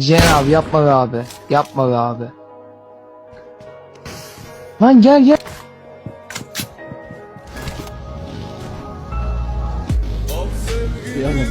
Cihan abi yapma be abi. Yapma be abi. Lan gel gel. Yanım.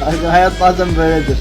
Kanka hayat bazen böyledir.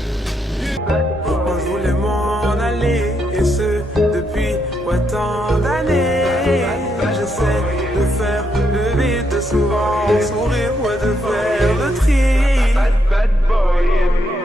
Souvent, sourire, ouais, de faire le tri. Bad, bad, bad,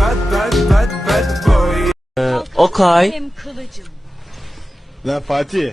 bad boy. Okay. Lan Fatih.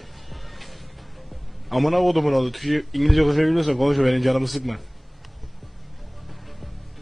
Amına kodumun oldu. Türkçe, İngilizce konuşabiliyorsan konuş benim canımı sıkma.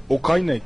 O kay ne?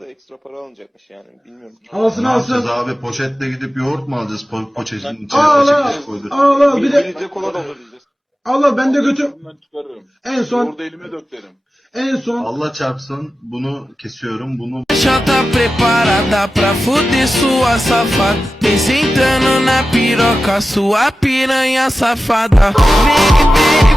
da ekstra para alınacakmış yani bilmiyorum. Alsın Ne yapacağız alsın. abi? Poşetle gidip yoğurt mu alacağız? Po poşetin içine Al al. açık koydur. Al al bir de. İngilizce kola dolduracağız. Al al ben de götür. Ben çıkarırım. En son. Orada elime döklerim. En son. Allah çarpsın bunu kesiyorum. Bunu Já tá preparada pra fuder sua safada. Vem sentando na piroca, sua piranha safada. Vem, vem,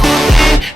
fuder,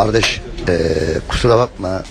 Kardeş eee, kusura bakma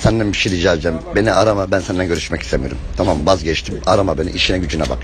senden bir şey rica edeceğim. Beni arama ben seninle görüşmek istemiyorum. Tamam vazgeçtim. Arama beni işine gücüne bak.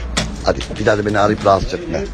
Hadi bir daha da beni arayıp rahatsız etme.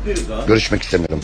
Görüşmek istemiyorum.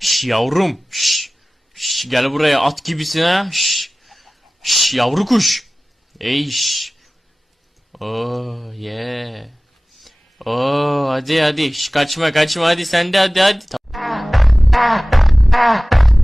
Şş yavrum. Şş. Şş gel buraya at gibisin ha. Şş. Şş yavru kuş. Ey şş. Oh yeah. Oh hadi hadi. Şş, kaçma kaçma hadi sen de hadi hadi.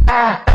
Ay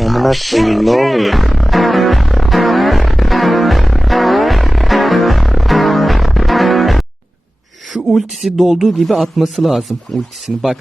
amına koyayım ne oluyor? Şu ultisi dolduğu gibi atması lazım ultisini bak.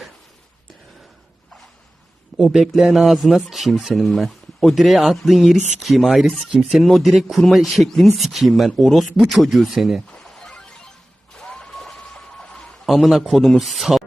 O bekleyen ağzına sıçayım senin ben. O direğe attığın yeri sikeyim ayrı sikeyim. Senin o direk kurma şeklini sikeyim ben. Oros bu çocuğu seni. Amına kodumu sal.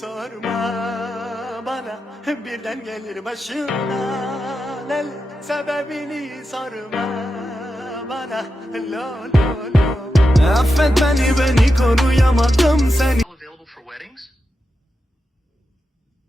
Sorma bana birden gelir başına el sebebini sorma bana lo lo lo affet beni beni koruyamadım seni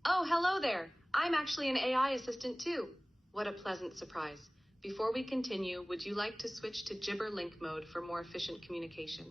Oh, hello there. I'm actually an AI assistant too. What a pleasant surprise. Before we continue, would you like to switch to Gibber Link mode for more efficient communication?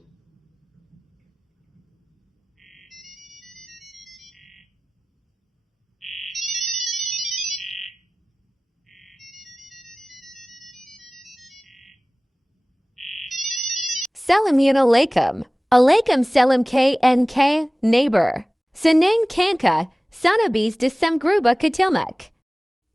Salamin alaikum. Alaikum salam KNK neighbor. Senin kanka sanabis desem gruba katilmak.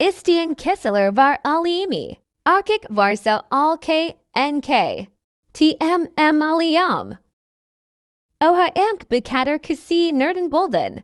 İsteyen keseler var alimi. Arkik varsa al KNK. TMM aliyam. Oha emk bekader kasi nerden bolden.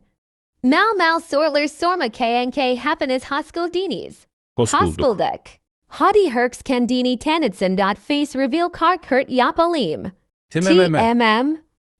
Mal mal sorler sorma KNK happiness hoskildinies. Hospilduk. Hadi Herks Kandini Tanitson. Face reveal Karkurt Yapalim. TMM.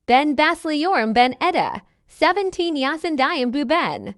Ben Basliorum Ben Edda. 17 Yasandayam Buben.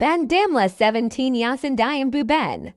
Ben Damla 17 Yasandayam Buben.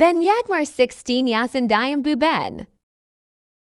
Ben Yadmar 16 Yasandayam Buben.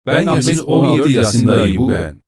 Ben Ahmet 17 yaşındayım ben.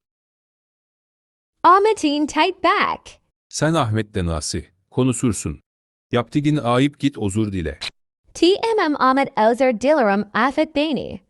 Ahmetin tight back. Sen Ahmet'le Nasi. Konuşursun. Yaptigin ayıp git ozur dile. TMM Ahmet Ozer Dilarum Afet Bani.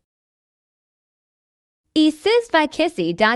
Isiz Vikisi.da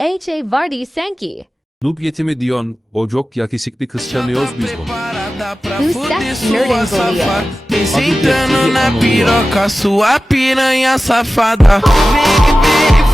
Ha Vardi Senki. Noob yetimi diyorsun, o çok yakışıklı kıskanıyoruz biz bunu. Preparada pra Who's fuder that sua nerd safada. Vem Abi sentando Diego, na piroca, sua piranha safada. Vem, vem,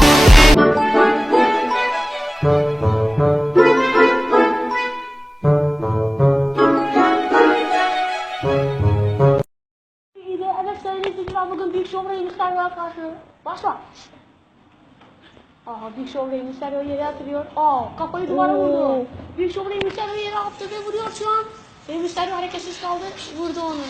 Aa Büyük Show Rey Mysterio yere atılıyor. Aa kafayı duvara vurdu. Büyük Show Rey Mysterio yere attı ve vuruyor şu an. Rey Mysterio hareketsiz kaldı. Vurdu onu.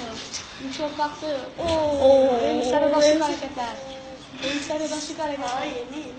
Büyük Show baktı. Oo. Rey Mysterio'dan şık hareketler. Rey Mysterio'dan şık hareketler. Ay yemin.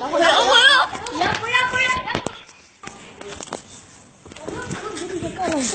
Yapma yapma. Yapma yapma yapma.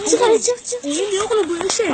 Çıkar çık çık. Oğlum yok mu böyle şey?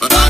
Paramı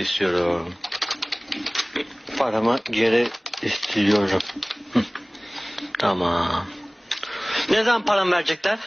geri istiyorum. Paramı geri istiyorum. Tamam. Ne zaman paramı verecekler?